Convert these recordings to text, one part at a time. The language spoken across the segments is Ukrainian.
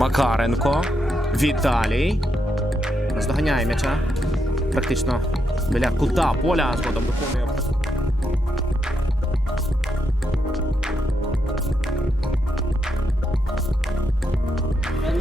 Макаренко. Віталій. Наздоганяє м'яча. Практично біля кута поля згодом виконує.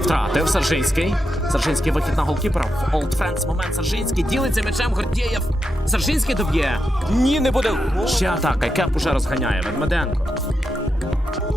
Втратив Саржинський. Саржинський вихід на голкіпера. В Old Friends момент Саржинський ділиться м'ячем Гордєєв. Саржинський доб'є. Ні, не буде. Ще атака. Кеп уже розганяє. Ведмеденко.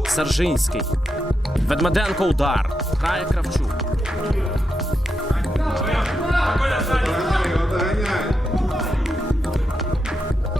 Саржинський. Ведмеденко удар. Грає Кравчук.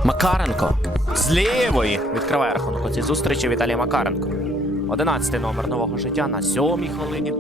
Макаренко. З лівої відкриває рахунок у цій зустрічі Віталій Макаренко. Одинадцятий номер нового життя на сьомій хвилині.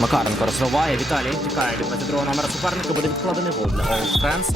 Макаренко розриває. Віталій тікає від 22 номера суперника. Буде відкладений гол для Old Friends.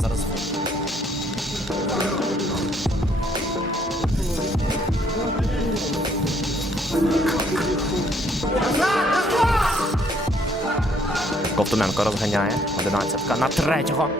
Зараз Ковтуненко розганяє. Одинадцятка на третього.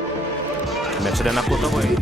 М'яч іде на кутовий.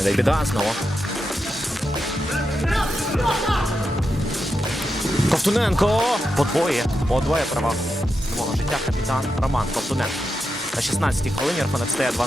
Іде біда знову. Ковтуненко! Подвоє. Подвоє права. Нового життя капітан Роман Ковтуненко. На 16-й хвилині рахунок стає 2-0.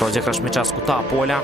Розіграш м'яча з кута поля.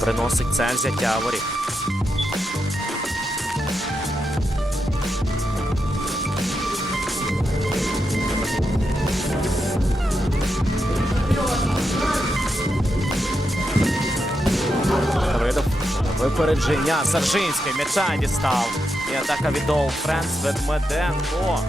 Приносить це взяття воріт. Випередження. Саржинський м'яча дістав. І атака від All Friends Ведмеденко.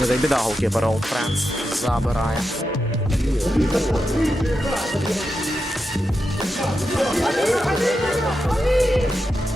Не дай біда голкіпер All Friends забирає.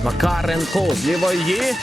Макаренко з лівої.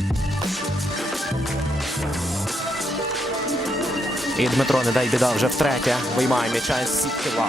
І Дмитро не дай біда вже втретє. Виймає м'яча з сітки ла.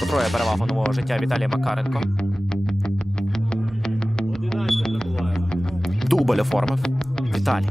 Потроє перевагу нового життя Віталій Макаренко. Дубль оформив. Віталій.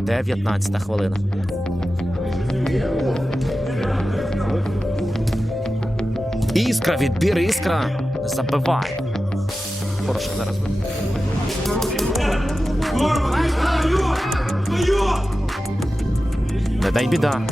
19 хвилина. Іскра, відбір іскра. Забиває. Хорошо, зараз. Не дай біда.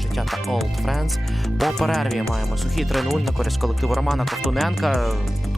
Життя та Old Friends. По перерві маємо сухі 3-0 на користь колективу Романа Ковтуненка.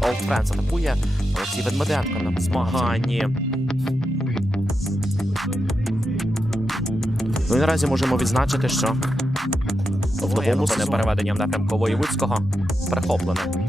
Old Friends атакує Олексій Ведмеденко на змаганні. Ну і наразі можемо відзначити, що автобусне переведенням напрямку Воєвудського перехоплене.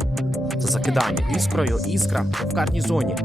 Закидання іскрою, іскра в карній зоні.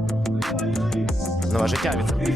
Нове життя від.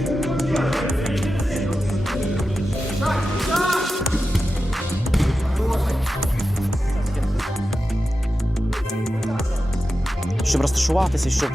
Щоб розташуватися, щоб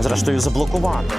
зрештою заблокувати.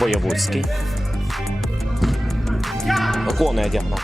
Воєвудський. Виконує діагноз.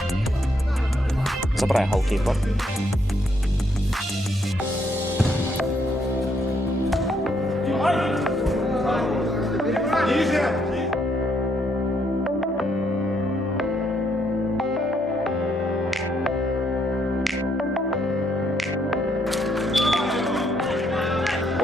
Забирає голкіпер.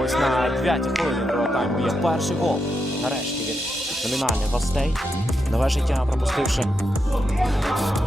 Ось на 9 хвилині другого тайму є перший гол. Нарешті від номінальних гостей. Нове життя пропустивши.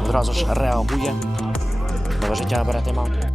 Одразу ж реагує. Нове життя бере тайм-аут.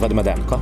Ведмеденко.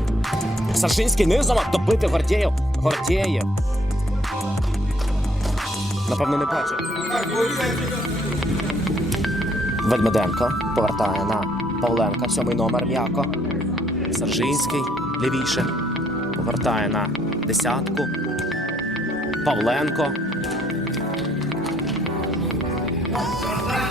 Сашинський низом добити Гордєєв. Гордєєв. Напевно, не бачив. Ведмеденко повертає на Павленка. Сьомий номер м'яко. Саржинський лівіше. Повертає на десятку. Павленко.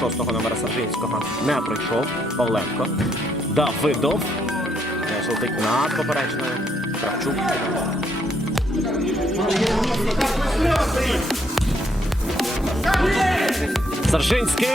Шостого номера Саржинського не прийшов. Павленко. Давидов. М'яч летить над поперечною. Кравчук. Саржинський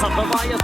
забиває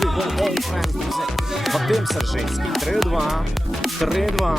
другий гол. Вадим Саржинський. 3-2. 3-2.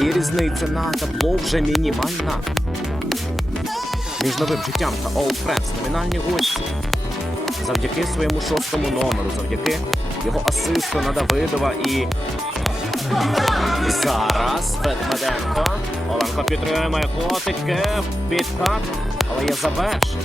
І різниця на табло вже мінімальна. Між новим життям та All Friends номінальні гості. Завдяки своєму шостому номеру, завдяки його асисту на Давидова і зараз Ведмеденко. Оленко підтримує котики, підкат, але завершення.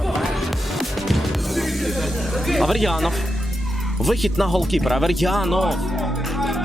Але. Авер'янов. Вихід на голкіпера. Авер'янов.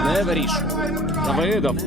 Не вирішує. Давидов.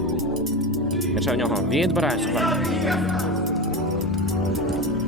Хоча в нього відбирає суперник.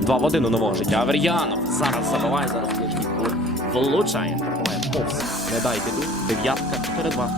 Два в один у нового життя. Авер'янов. Зараз забиває, зараз ближній кут. Влучає. Пробиває повз. Не дай біду. Дев'ятка, 4-2.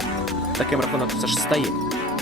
Таким рахунок все ж стає.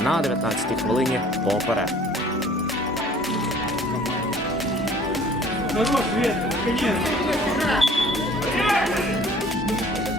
На 19-й хвилині поперед. Хорош, Свет, наконец.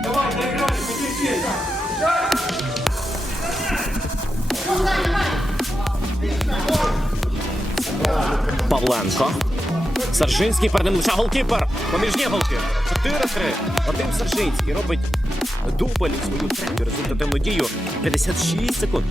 Давай, доиграли, потерпи. Павленко. Саржинський передивився голкіпер. Поміж голки. 4-3. Вадим Саржинський робить дубль свою третю результативну дію. 56 секунд.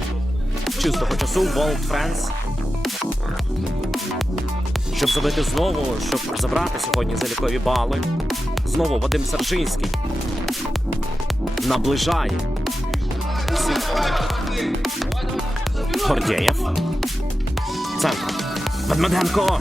Чистого часу Волт Френс. Щоб забити знову, щоб забрати сьогодні залікові бали. Знову Вадим Саржинський. Наближає. Гордєєв. Центр. Ведмеденко.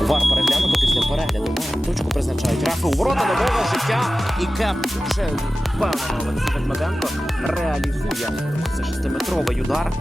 Вар переглянути після перегляду. Точку призначають. Рафи у ворота нового життя. І Кеп вже впевнено Ведмеденко реалізує це шестиметровий удар.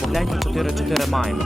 Погляньте 4-4 маємо.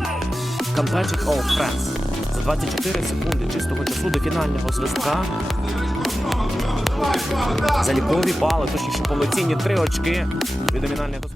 Кампечик All Friends. За 24 секунди чистого часу до фінального свистка. Залікові бали, точніше повноцінні три очки від номінальних господарів.